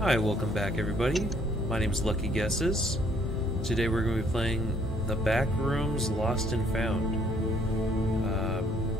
Hi, welcome back everybody. My name is Lucky Guesses. Today we're going to be playing The Backrooms Lost and Found. Um,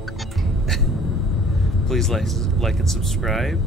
please like, like and subscribe.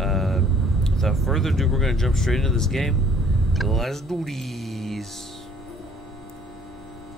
Uh, without further ado, we're going to jump straight into this game. Let's do these.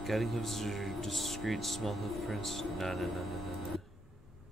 Guiding hooves are discreet small hoof prints. No, no, no, no, no, no.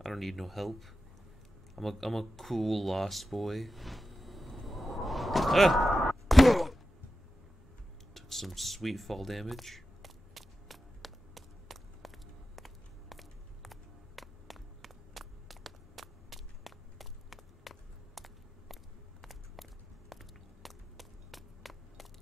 I don't need no help. I'm a, I'm a cool lost boy. Ah! Took some sweet fall damage.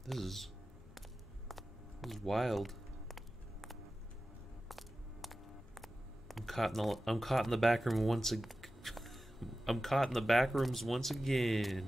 This is this is wild. I'm caught in the I'm caught in the back room once again. I'm caught in the back rooms once again.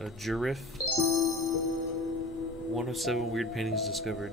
A giraffe. 107 weird paintings discovered.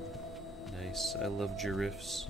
Nice. I love giraffes.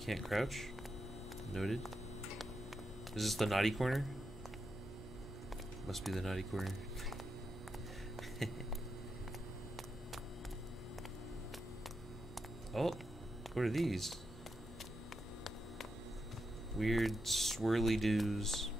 Can't crouch. Noted. Is this the naughty corner? Must be the naughty corner. oh, what are these? Weird swirly doos.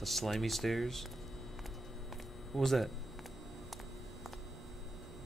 The slimy stairs. What was that?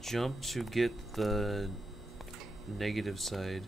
Jump to get the negative side.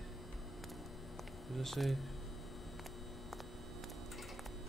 What does it say?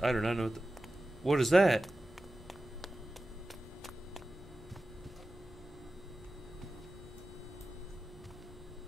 I do not know what the, What is that?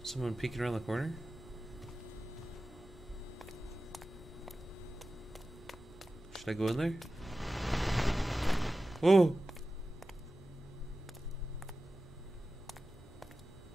Someone peeking around the corner? Should I go in there? Oh!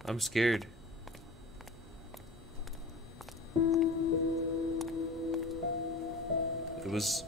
I'm scared. It was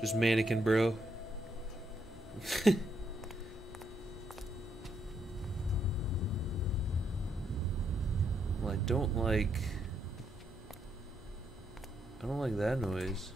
just mannequin, bro. well, I don't like... I don't like that noise.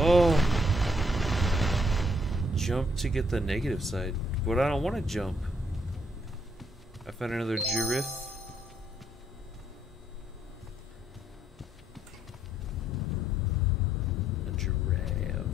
Oh! Jump to get the negative side. But I don't want to jump. I found another giraffe. A giraffe.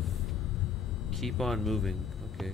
Keep on moving. Okay.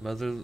Mother...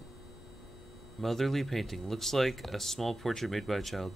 Motherly painting. Looks like a small portrait made by a child.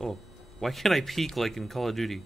Oh. Why can't I peek like in Call of Duty?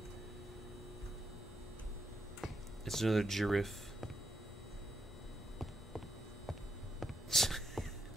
It's another giraffe.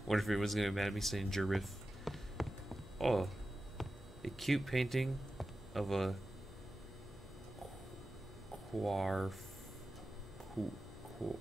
Wonder if anyone's gonna be mad at me saying giraffe. Oh, a cute painting of a quarf. Qu, qu,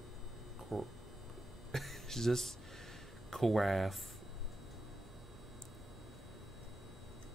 qu, this quaff?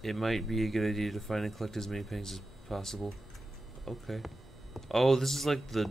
It might be a good idea to find and collect as many paintings as possible. Okay. Oh, this is like the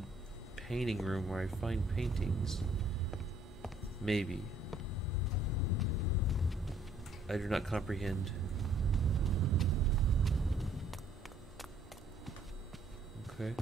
painting room where I find paintings. Maybe. I do not comprehend. Okay.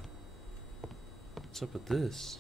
What's up with this?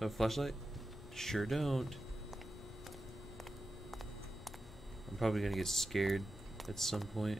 A flashlight? Sure don't. I'm probably gonna get scared at some point.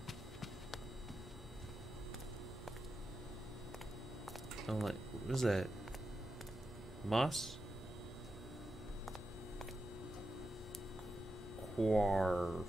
I'm like, what is that? Moss? Quarf.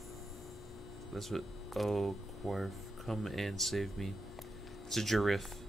That's what. Oh, Quarf. Come and save me. It's a giraffe.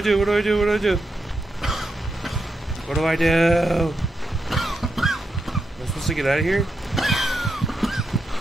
I do? What do I do? What do I do? What do I do? Am I supposed to get out of here?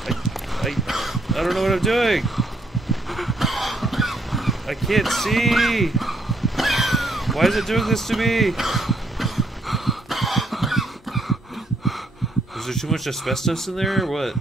I, I, I don't know what I'm doing. I can't see! Why is it doing this to me? Is there too much asbestos in there or what?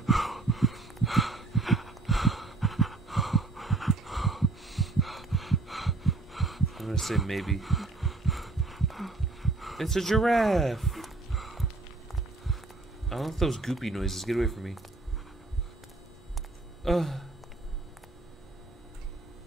I'm gonna say maybe. It's a giraffe! I don't like those goopy noises. Get away from me. Ugh.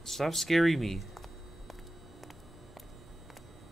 Stop scaring me.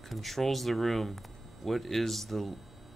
Controls the room. What is the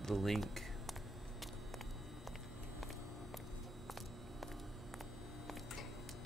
the link?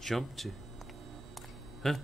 Jump to. Huh?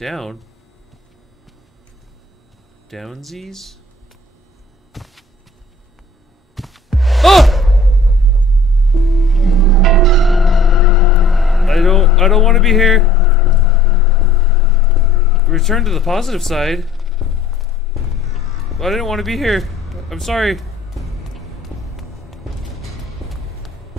Down. Downsies? Oh! I don't I don't want to be here. Return to the positive side. I didn't want to be here. I'm sorry.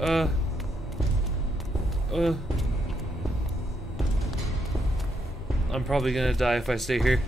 Uh. Uh. Probably gonna die if I stay here.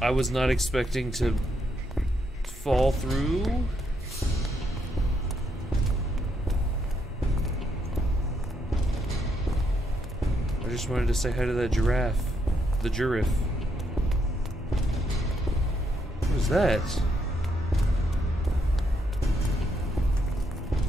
I was not expecting to fall through. I just wanted to say hi to that giraffe. The giraffe. What is that?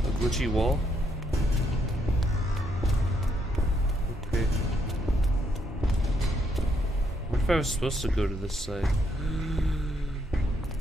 A glitchy wall? Okay. What if I was supposed to go to this side?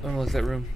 I don't like that room.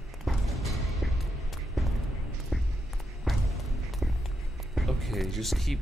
Okay, just keep,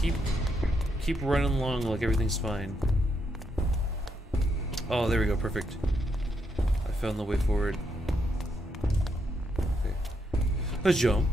keep, keep running along like everything's fine. Oh, there we go, perfect. I found the way forward. Okay. A jump.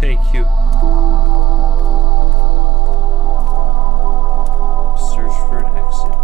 Thank you. Search for an exit.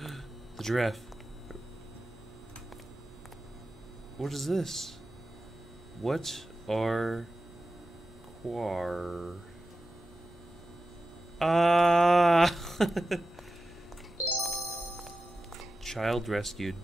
The giraffe. What is this? What are quar? Ah! Child rescued.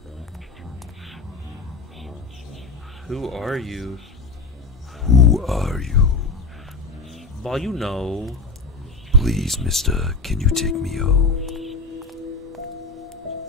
Who are you? Who are you? Well, you know. Please, mister, can you take me home?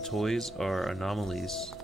Toys are anomalies.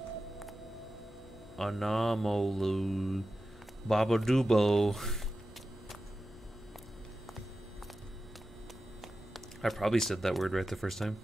Anomalu. Babadubo. I probably said that word right the first time.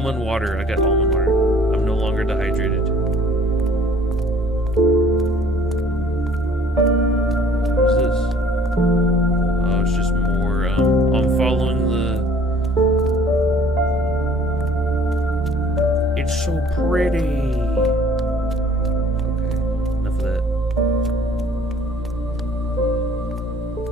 Almond water. I got almond water. I'm no longer dehydrated.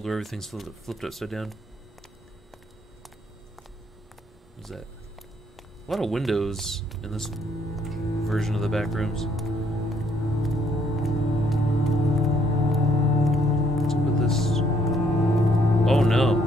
World where everything's flipped, upside down. What's that? A lot of windows in this version of the back rooms. What's up this? Oh no.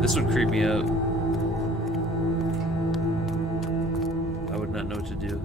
This would creep me out. I would not know what to do.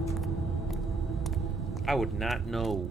I would not know.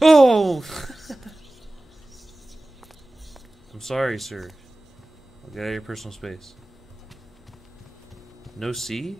Oh! I'm sorry, sir. I'll get out of your personal space. No C?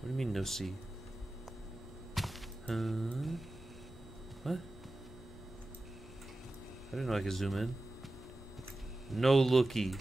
What do you mean, no C? Huh? What? I didn't know I could zoom in. No looky.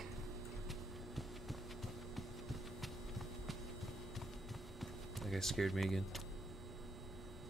That guy scared me again.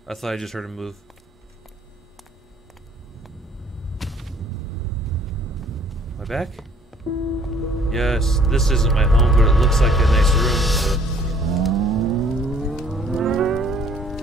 I thought I just heard him move. I back? Yes, this isn't my home, but it looks like a nice room.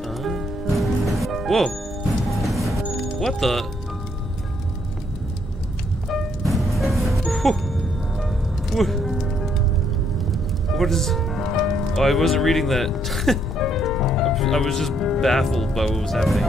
Uh, whoa! What the? What is... Oh, I wasn't reading that. I was just baffled by what was happening.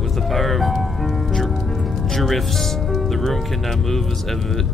With the power of giraffes, the room cannot move as evident.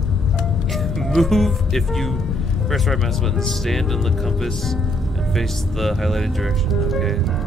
move if you press right mouse button, stand on the compass, and face the highlighted direction. Okay.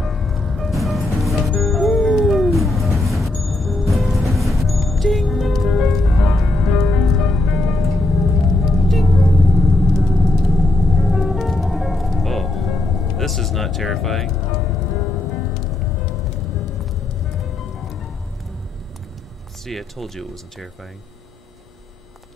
See, I told you it wasn't terrifying.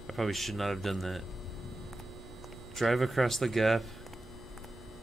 I probably should not have done that. Drive across the gap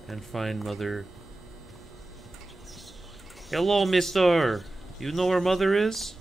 and find mother. Hello, mister! You know where mother is?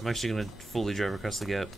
I'm actually gonna fully drive across the gap.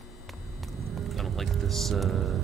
I don't like this, uh...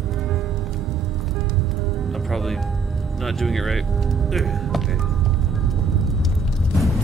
I'm probably not doing it right.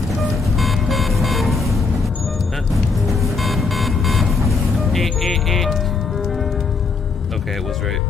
Okay. Eh, eh, eh. Okay, it was right.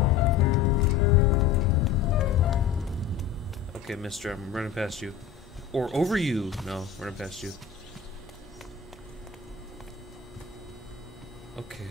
Okay, mister, I'm running past you. Or over you! No, running past you. Okay.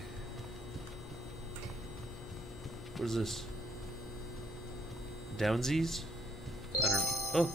What is this? Downsies? I don't know. Oh!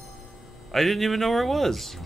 I didn't even know where it was!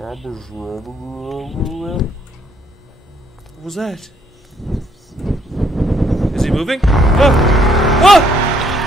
What was that? Is he moving? Oh! Oh!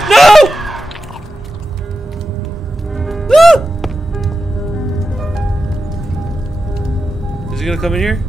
No! Ah! Is he gonna come in here?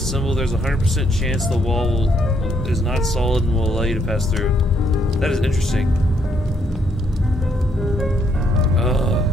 This symbol, there's a 100% chance the wall is not solid and will allow you to pass through. That is interesting. Ugh.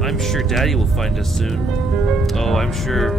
I'm sure Daddy will find us soon. Oh, I'm sure.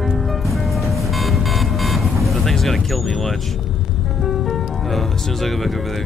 The thing's gonna kill me, watch. Oh, as soon as I go back over there.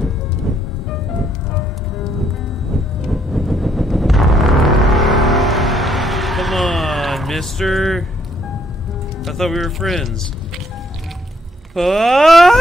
Come on, mister. Thought we were friends. Ah!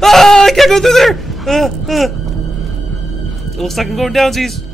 Ah! I can't go through there! Ah, ah. It looks like I'm going downsies.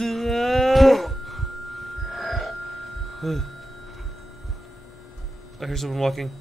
Ah. I hear someone walking.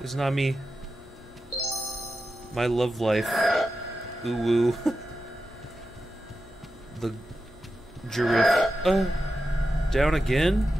It's not me. My love life. Ooh woo. the giraffe. Uh, down again?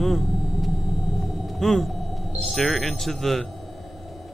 Uh, uh. Stare into the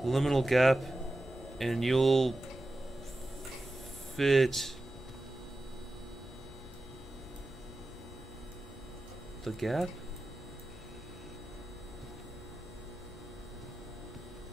liminal gap and you'll fit the gap?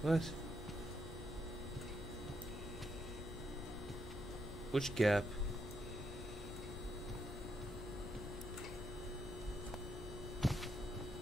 What? Which gap?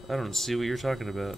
I don't see what you're talking about.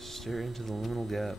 Stare into the liminal gap.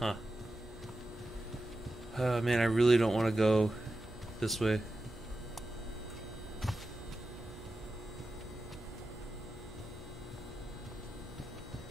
Huh. Oh man, I really don't want to go this way.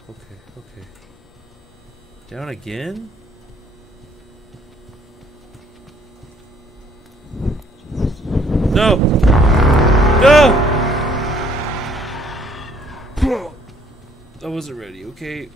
Okay, okay. Down again? No! No! Was wasn't ready, okay?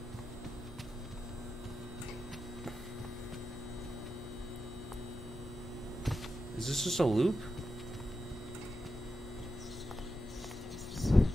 Is this just a loop?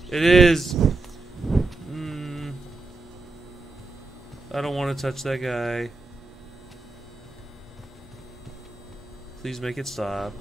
It is! Mm. I don't want to touch that guy. Please make it stop.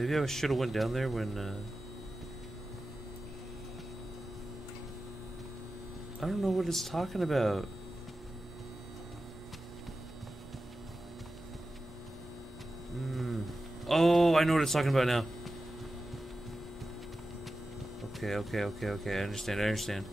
Maybe I should have went down there when, uh... I don't know what it's talking about. Hmm. Oh, I know what it's talking about now. Okay, okay, okay, okay. I understand, I understand.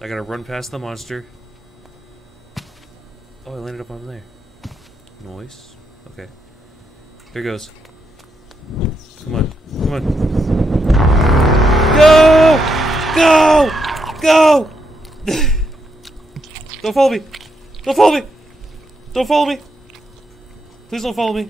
I gotta run past the monster. Oh, I landed up on there. Noise. Okay. Here goes. Go! don't follow me! Don't follow me! Don't follow me! Please don't follow me.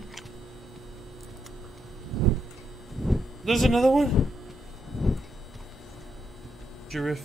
There's another one? Giraffe.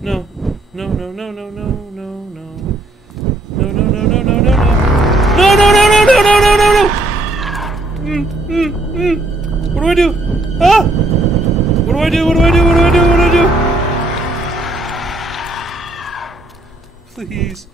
No. No, no, no, no, no, no, no. No, no, no, no, no, no, no. No, no, no, no, no, no, no, no, no! Mm, mm, mm. What do I do? Ah! What do I do? What do I do? What do I do? What do I do? Please.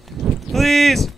Please!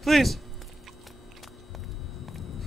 Please!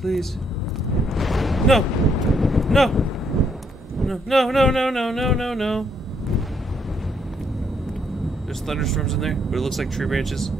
Please. No! No! No, no, no, no, no, no, no. There's thunderstorms in there, but it looks like tree branches.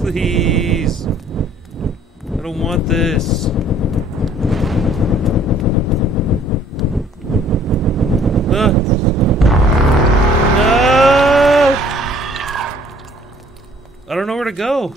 Please. I don't want this. Go.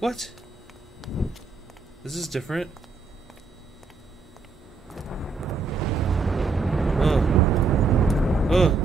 What? This is different. Uh. Uh. Oh.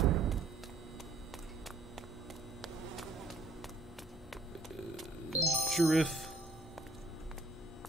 Oh. Giraffe.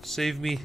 Save me.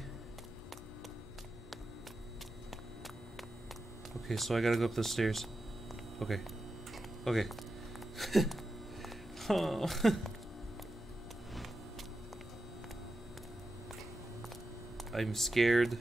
Okay, so I gotta go up the stairs. Okay. Okay. oh. I'm scared.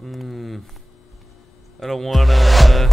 Hmm. I don't wanna...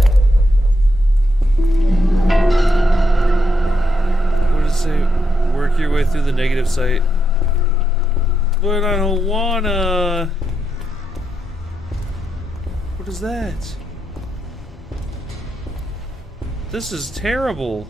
What does it say? Work your way through the negative site. But I don't wanna... What is that? This is terrible.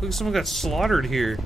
Look, someone got slaughtered here.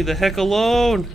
Me the heck alone!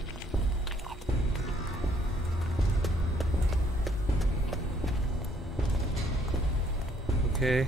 Okay.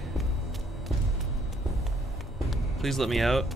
Please let me out.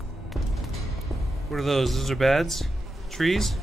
What are those? Those are bads? Trees?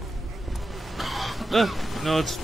Ah, no, it's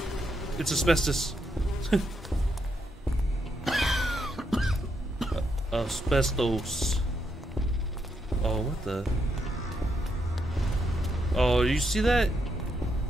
it's asbestos. asbestos. Oh, what the? Oh, you see that?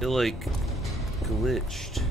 It like glitched.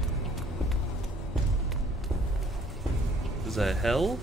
Is that hell?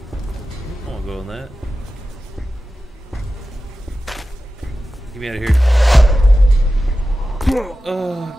I wanna go in that. Get me out of here. Uh,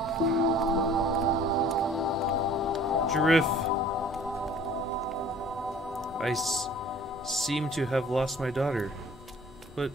Giraffe. I seem to have lost my daughter. But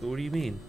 what do you mean?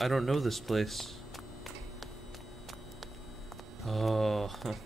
I don't know this place. Oh.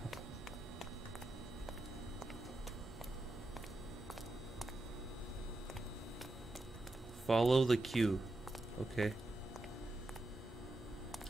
Follow the queue. Okay.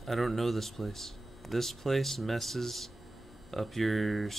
I don't know this place. This place messes up your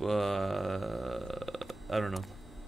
uh, I don't know,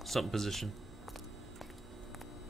something position.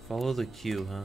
Follow the queue, huh?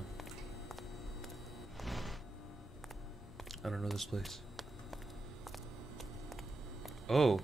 I don't know this place. Oh.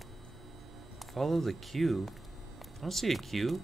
Follow the queue. I don't see a queue.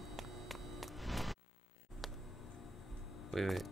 Wait, wait.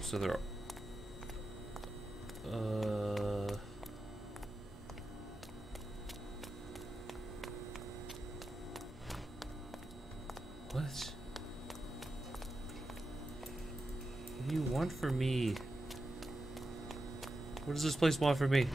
So there are... Uh... What? Do you want from me? What does this place want from me?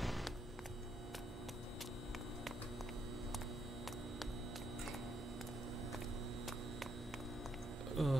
Uh,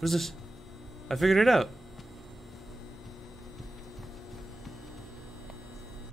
what is this? I figured it out.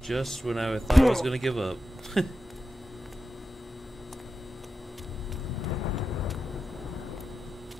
Just when I thought I was gonna give up. what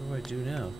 do I do now?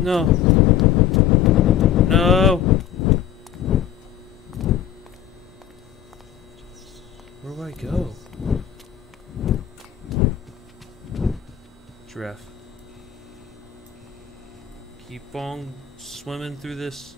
No. No. Where do I go? Giraffe. Keep on swimming through this.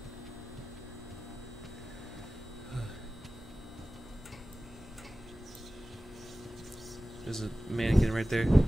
There's a mannequin right there. Go, go,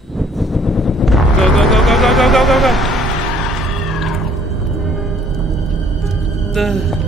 go, go, go, go, go, go, go! The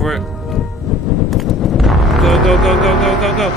for it. Go, go, go, go, go, go, go.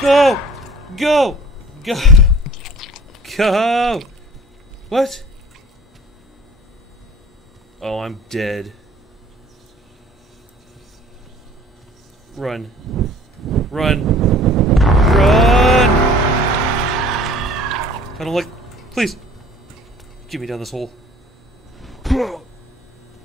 Go! Go! Go! Go! What? Oh, I'm dead. Run. Run. Run! I don't like. Please! Get me down this hole.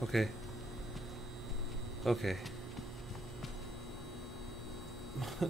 Okay. Okay.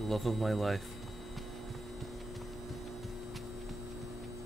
Love of my life.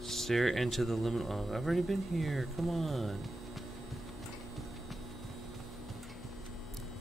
Stare into the limit. Oh, I've already been here. Come on.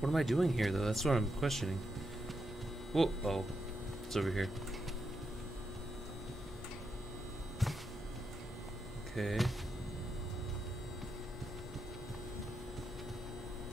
What am I doing here, though? That's what I'm questioning. Whoa. Oh. It's over here. Okay.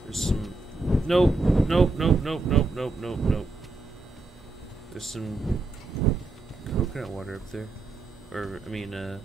There's some... Nope, nope, nope, nope, nope, nope, nope, nope. There's some coconut water up there. Or, I mean, uh,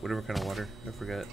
whatever kind of water. I forgot.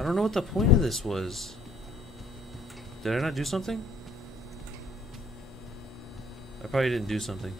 I don't know what the point of this was. Did I not do something? I probably didn't do something.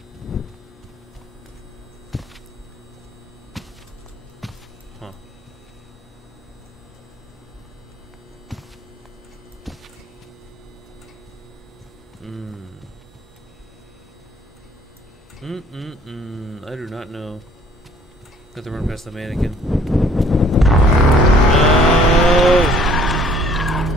The mannequin.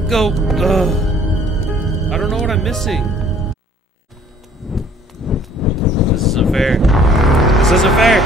No! Go! Ugh. I don't know what I'm missing. This isn't fair. This isn't fair.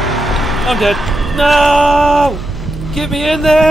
I'm dead. No! Get me in there!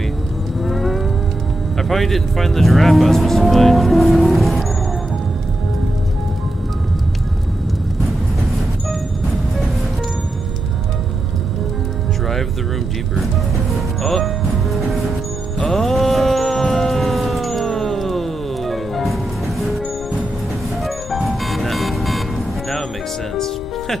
Makes sense. I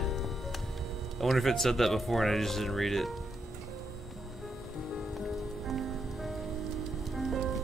wonder if it said that before and I just didn't read it.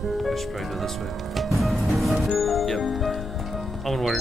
I should probably go this way. Yep. Almond water.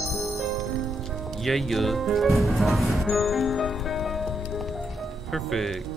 Yeah, yeah. Perfect.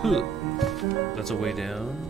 Huh. That's a way down.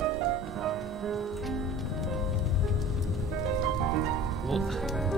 Well,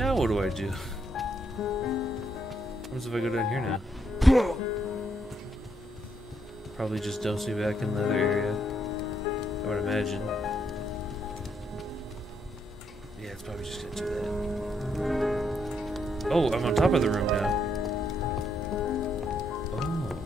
now what do I do? What if I go down here now? Probably just dose me back in the other area. I would imagine. Yeah, it's probably just gonna do that. Oh, I'm on top of the room now. Oh.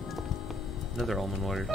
Another almond water.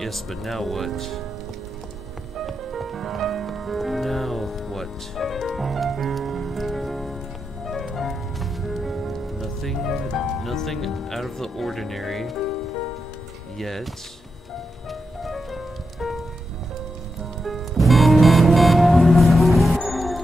Yes, but now what? Nothing, nothing out of the ordinary yet.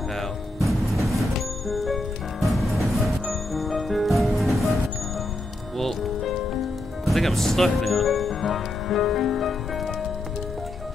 Now. Well, I think I'm stuck now.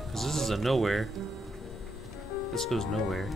Because this is a nowhere. This goes nowhere.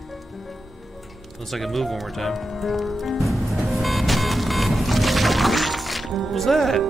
Looks like I move one more time. What was that?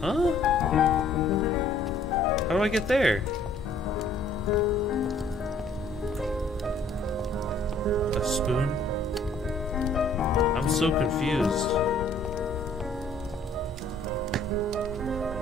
Huh? How do I get there? A spoon? I'm so confused.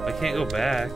I can't go back.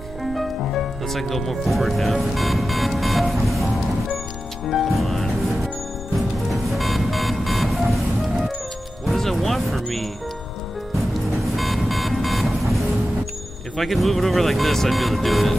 I can go more forward now. Come on. What does it want from me? If I could move it over like this, I'd be able to do it.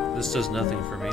Uh, this does nothing for me.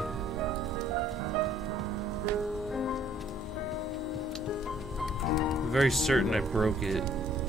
Very certain I broke it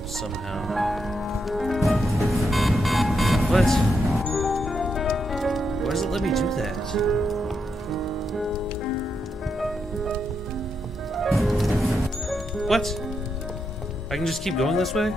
somehow. What? Why does it let me do that? What? I can just keep going this way?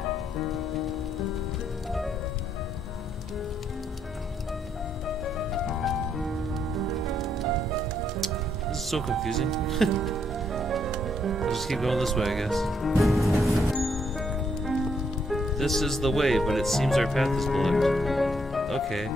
This is so confusing. I'll just keep going this way, I guess. This is the way, but it seems our path is blocked. Okay.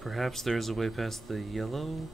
Perhaps there is a way past the yellow?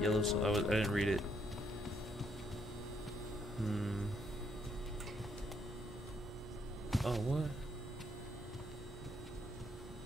Yellow, so I, was, I didn't read it. Hmm. Oh, what?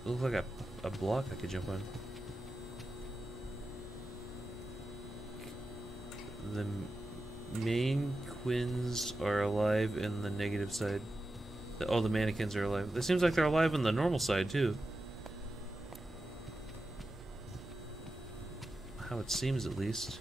It looks like a, a block I could jump on. The main quins are alive in the negative side. The, oh, the mannequins are alive. It seems like they're alive on the normal side, too. How it seems, at least.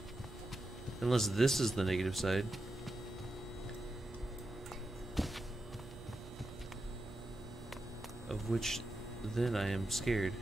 Unless this is the negative side. Of which, then I am scared.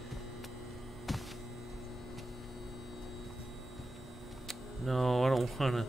No, I don't wanna.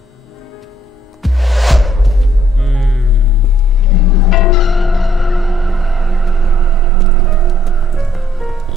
Hmm.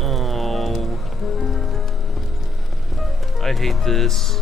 Oh. I hate this.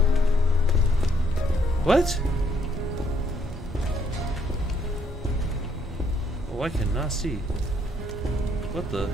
What? Oh, I cannot see. What the?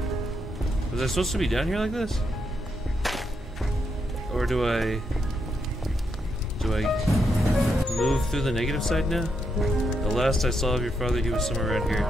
Was I supposed to be down here like this? Or do I... Do I move through the negative side now? The last I saw of your father, he was somewhere around here.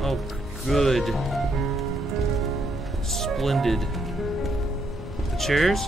Oh, good. Splendid. The chairs?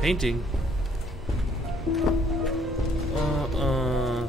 Painting? Uh-uh.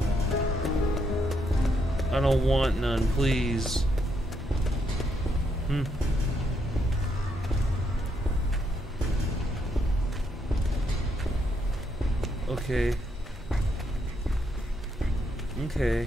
I don't want none, please. Okay. Okay.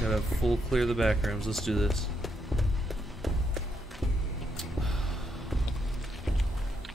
Gotta full clear the Backrooms. Let's do this.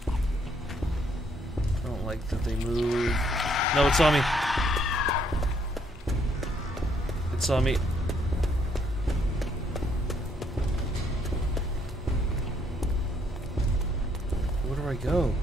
I don't like that they move. No, it saw me. It saw me. Do I go?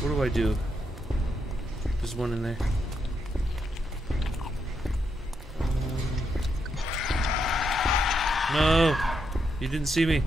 What do I do? There's one in there. Um, no! You didn't see me.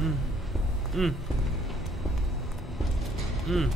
Mm. Mm. Mm.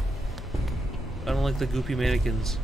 I don't like the goopy mannequins.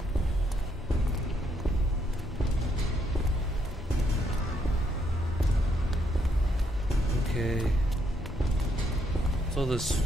This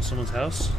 someone's house?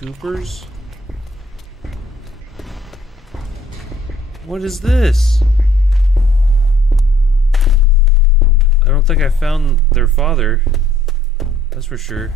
Goopers? What is this? I don't think I found their father. That's for sure.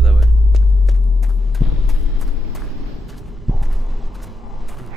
That way?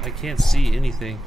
I can't see anything.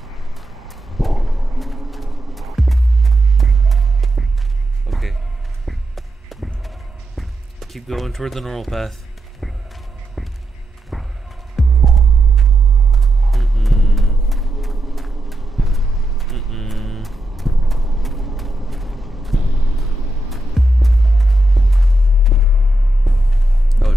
Okay. Keep going toward the normal path.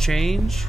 Change?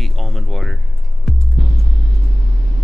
Sweet almond water.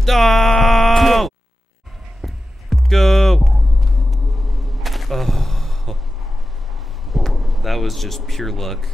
No! Go! Oh. That was just pure luck.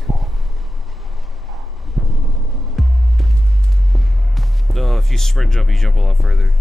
Oh, if you sprint jump, you jump a lot further.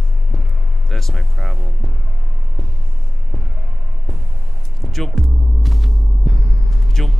That's my problem. Jump. Jump.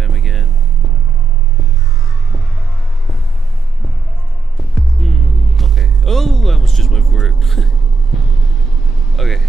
Become again. Hmm, okay. Oh, I almost just went for it. okay.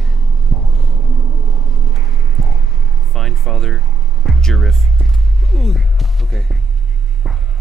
Find Father Giraffe. Okay.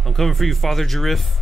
I'm coming for you, Father Giraffe.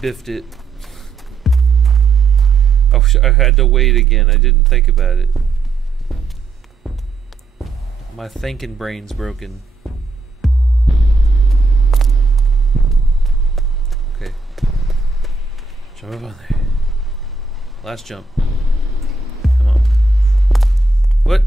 biffed it. Oh, I had to wait again. I didn't think about it. My thinking brain's broken. Okay. Jump up on there. Last jump. Come on. What?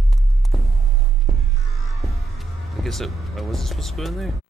I guess it. I wasn't supposed to go in there?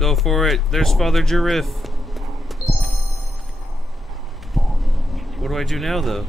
Go for it. There's Father Giraffe. What do I do now, though?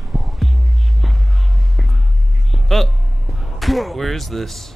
Oh! Where is this?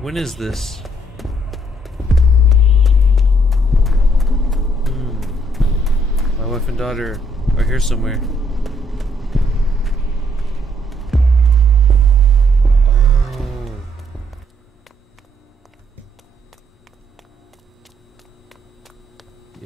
When is this? Hmm. My wife and daughter are here somewhere.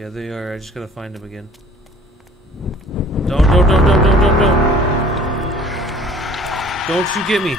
Yeah, they are. I just gotta find them again. Don't, don't, don't, don't, don't, don't, don't. Don't you get me.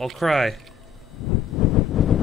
I'll cry. No!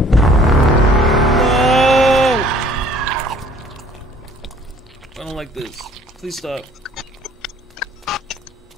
I don't like this. Please stop.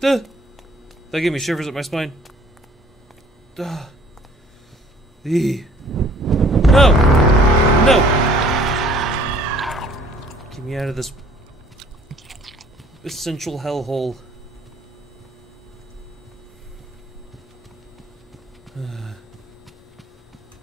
Duh! That gave me shivers up my spine. Duh. The. No! No! Me out of this essential hellhole.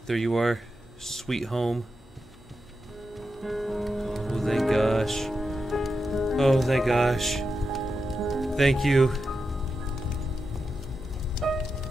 there you are, sweet home. Oh, thank gosh. Oh, thank gosh. Thank you.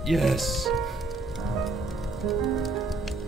Yes.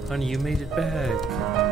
Honey, you made it back.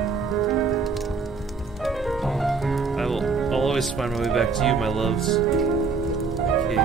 Always find my way back to you, my loves. Okay.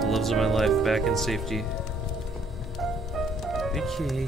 The loves of my life back in safety. Okay.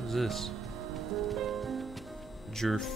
What's this? Jerf.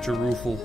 Jerufel.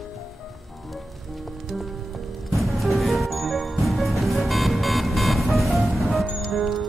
What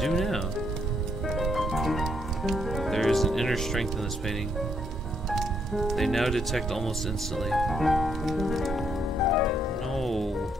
do now? There is an inner strength in this painting. They now detect almost instantly. No.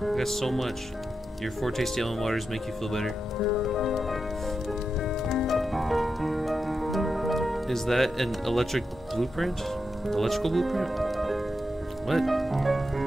I got so much. Your four tasty almond waters make you feel better. Is that an electric blueprint? Electrical blueprint? What?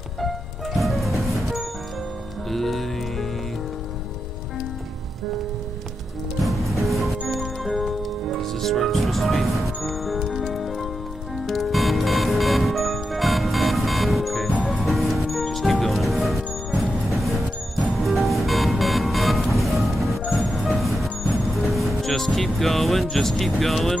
Keep going, just keep going.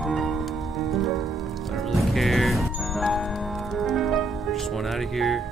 I don't really care. Just want out of here.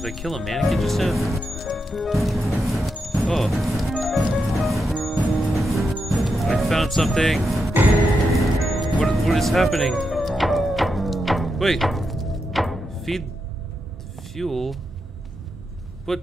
Did I kill a mannequin just now? Oh. I found something. What what is happening? Wait. Feed fuel. What?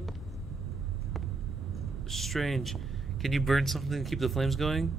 Strange. Can you burn something to keep the flames going?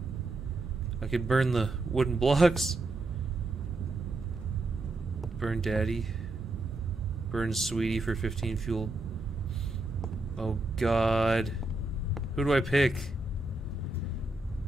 I could burn the wooden blocks. Burn daddy. Burn sweetie for 15 fuel. Oh god. Who do I pick?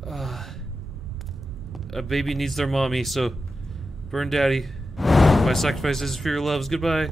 Uh, a baby needs their mommy, so burn daddy. My sacrifice is for your loves. Goodbye.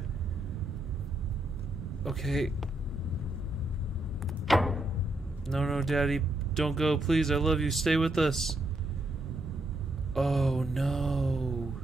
Okay. No, no, daddy. Don't go, please. I love you. Stay with us. Oh, no.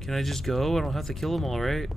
Can I just go? I don't have to kill them all, right?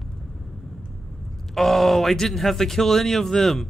Oh, I didn't have to kill any of them.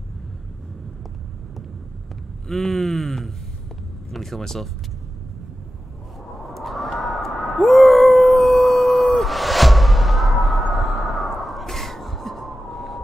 Mmm. I'm gonna kill myself. Woo!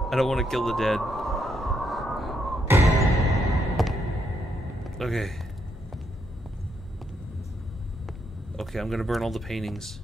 I don't want to kill the dead. Okay. Okay, I'm gonna burn all the paintings.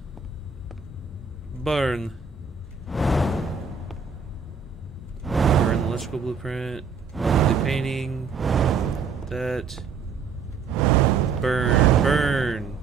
Burn. Burn the electrical blueprint. The painting. That. Burn, burn.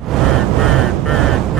Burn, burn, burn,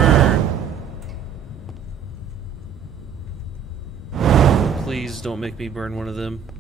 burn. Please don't make me burn one of them.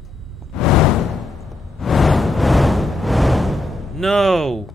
No!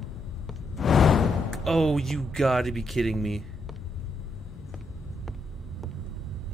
Oh, you gotta be kidding me.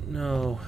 No.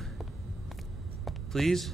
Please?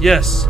Yes!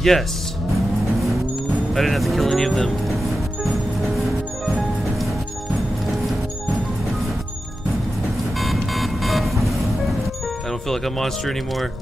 Yes! I didn't have to kill any of them. I don't feel like a monster anymore.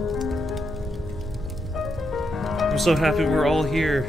So happy we're all here.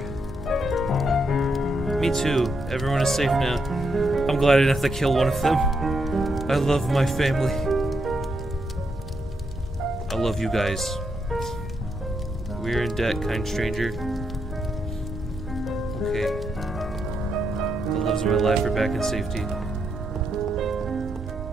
Me too. Everyone is safe now. I'm glad I didn't have to kill one of them. I love my family. I love you guys. We're in debt, kind stranger. Okay. The loves of my life are back in safety.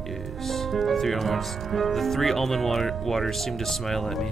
Yes. The three almonds. The three almond water waters seem to smile at me.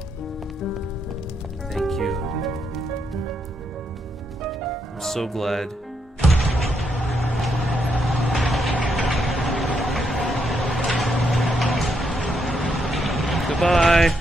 So glad. Goodbye.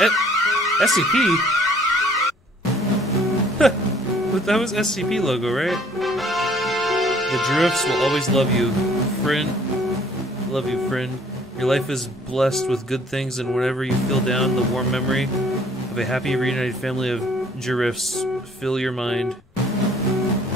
Eh, SCP? but that was SCP logo, right? The drifts will always love you, friend. Love you, friend. Your life is blessed with good things, and whenever you feel down, the warm memory of a happy reunited family of giraffes fill your mind.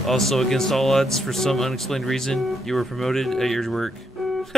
Also, against all odds, for some unexplained reason, you were promoted at your work.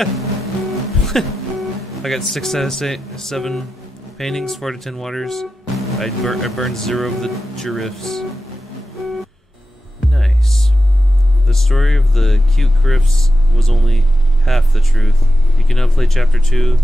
I got six out of eight, seven paintings, four to ten waters. I, bur I burned zero of the giraffes. Nice. The story of the cute giraffes was only half the truth. You can now play chapter two,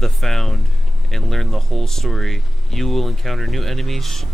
The Found, and learn the whole story. You will encounter new enemies,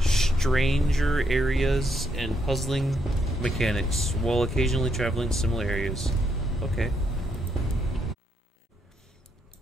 stranger areas, and puzzling mechanics, while occasionally traveling similar areas. Okay.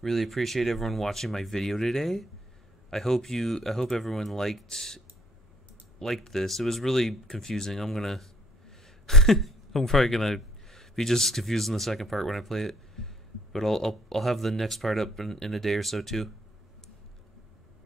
Really appreciate everyone watching my video today. I hope you I hope everyone liked liked this. It was really confusing. I'm gonna I'm probably gonna be just confused in the second part when I play it. But I'll I'll, I'll have the next part up in, in a day or so too.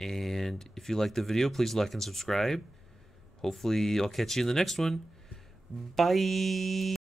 And if you like the video, please like and subscribe. Hopefully I'll catch you in the next one. Bye